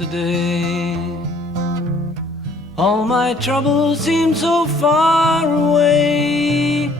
yesterday. All my troubles seem so far away.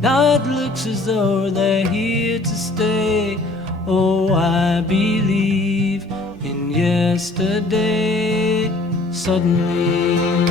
Now it looks as though they're here to stay. Oh, I believe in yesterday. Suddenly,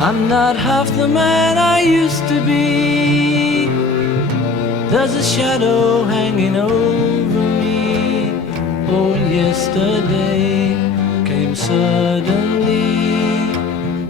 I'm not half the man I used to be. There's a shadow hanging over. Oh, yesterday came suddenly.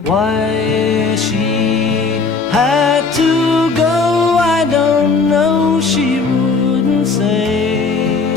Why she had to go, I don't know. She wouldn't say.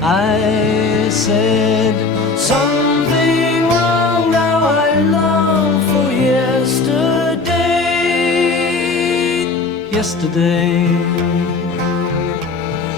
I said something wrong. Now I long for yesterday. Yesterday.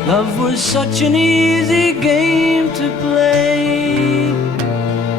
Love was such an easy game to play.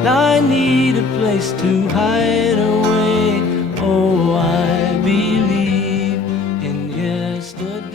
Now I need a place to hide away. Oh, I believe in yesterday.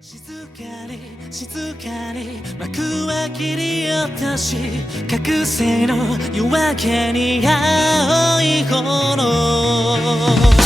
静かに静かに幕は切り落とし覚醒の夜明けに青い炎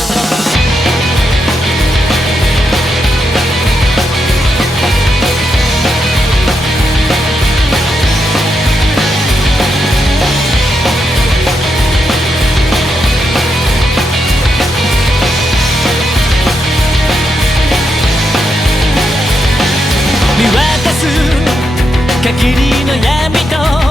限りの闇と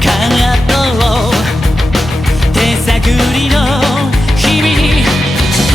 感動を手探りの日々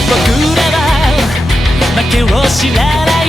僕らは負けを知らない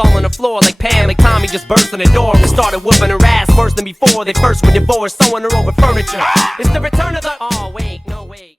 all on the floor like Pam, like Tommy just burst in the door and started whooping her ass worse than before. They first were divorced, sewing her over furniture. It's the return of the. Oh wait, no wait.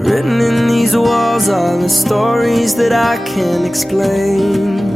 Written in these walls are the stories that I can't explain.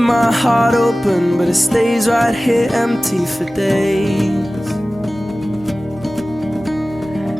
My heart open, but it stays right here empty for days.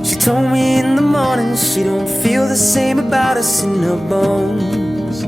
She told me in the morning she don't feel the same about us in her bones.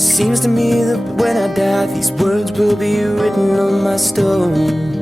Seems to me that when I die, these words will be written on my stone.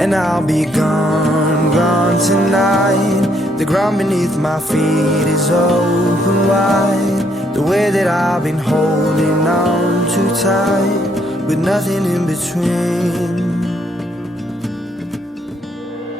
And I'll be gone, gone tonight. The ground beneath my feet is open wide. The way that I've been holding on too tight, with nothing in between.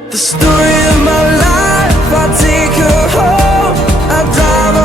The story of my life, I take her home. I drive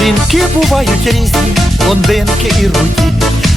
Жінки бувають різні, блондинки і руді,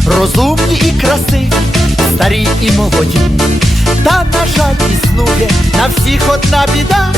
розумні і красиві, старі і молоді. Та, на жаль, існує на всіх одна біда.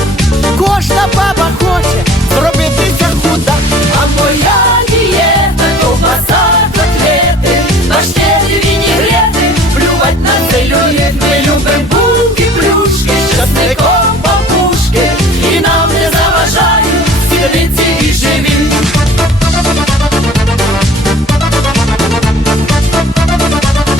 Кожна баба хоче зробитися худа. А моя дієта, ковбаса, котлети, паштети, вінігрети, плювать на целюліт, ми любим булки, плюшки, з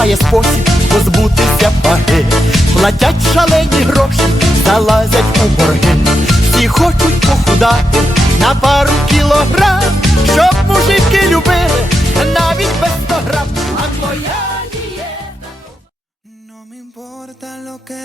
шукає спосіб позбутися ваги, платять шалені гроші, залазять у борги. Всі хочуть похудати на пару кілограм, щоб мужики любили навіть без 100 грам. А моя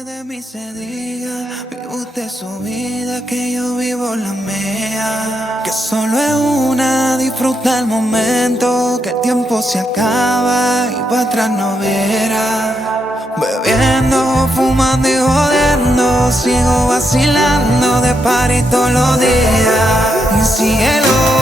de mí se diga, vive usted su vida, que yo vivo la mía. Que solo es una, disfruta el momento, que el tiempo se acaba y para atrás no verá. Bebiendo, fumando y jodiendo, sigo vacilando de party todos los días. Y. Cielo.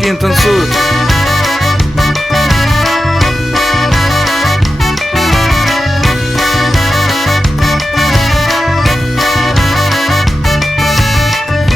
Мужики танцуют.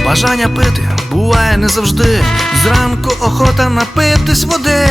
Бажання пити буває не завжди. Зранку охота напитись води.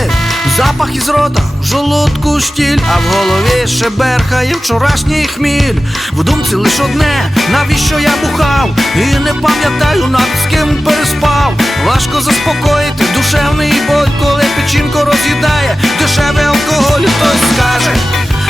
Запах із рота, в жолудку штіль, а в голові ще берхає вчорашній хміль. В думці лиш одне, навіщо я бухав? І не пам'ятаю над з ким переспав. Важко заспокоїти душевний боль, коли печінку роз'їдає, дешевий алкоголь, хтось скаже.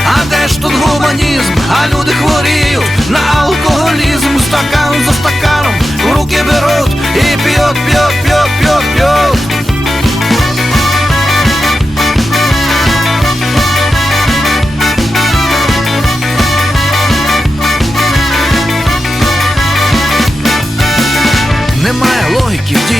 А де ж тут гуманізм? А люди хворіють на алкоголізм, стакан за стаканом руки беруть і п'ють, п'ють, п'ють, п'ють, п'ють.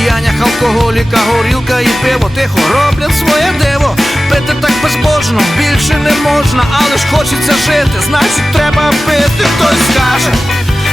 В алкоголіка, горілка і пиво тихо роблять своє диво. Пити так безбожно, більше не можна, але ж хочеться жити, значить треба пити, хтось скаже.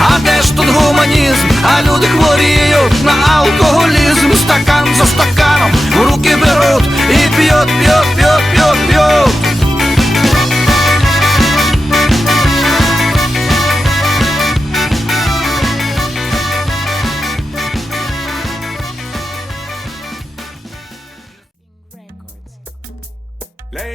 А де ж тут гуманізм? А люди хворіють на алкоголізм, стакан за стаканом в руки беруть і п'ють, п'ють, п'ють, п'ють, п'ють.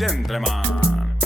And gentlemen,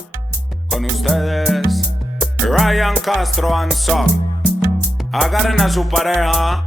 con ustedes Ryan Castro and Son. Agarren a su pareja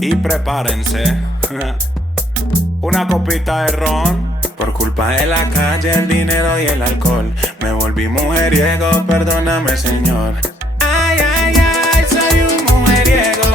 y prepárense. Una copita de ron. Por culpa de la calle, el dinero y el alcohol. Me volví mujeriego, perdóname, señor. Ay, ay, ay, soy un mujeriego.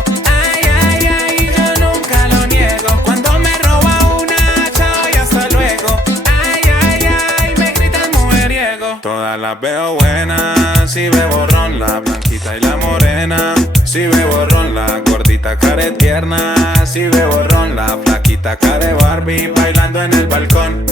Las veo buenas, si bebo ron, la blanquita y la morena. Si bebo ron, la gordita care tierna. Si bebo ron, la flaquita care Barbie bailando en el balcón.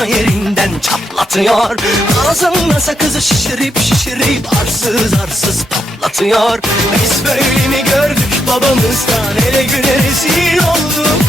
olsa yerinden çatlatıyor. Ağzımda sakızı şişirip şişirip arsız arsız patlatıyor. Biz böyle mi gördük babamızdan ele güne rezil olduk.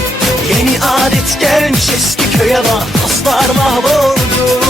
Yeni adet gelmiş eski köye bak dostlar mahvoldu.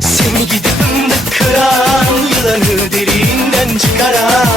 Seni gidip de kıran yılanı derinden çıkaran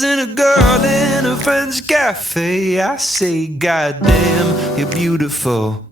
kissing a girl in a French cafe. I say, Goddamn, you're beautiful.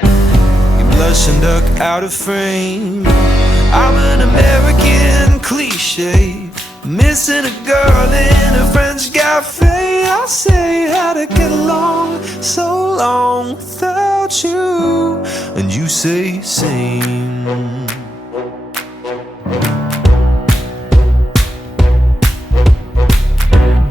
You blush and duck out of frame. I'm an American cliche. Missing a girl in a French cafe. I say, How'd I get along so long without you? And you say, Same.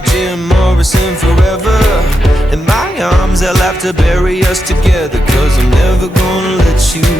Jim Morrison forever. In my arms, I'll have to bury us together, cause I'm never gonna let you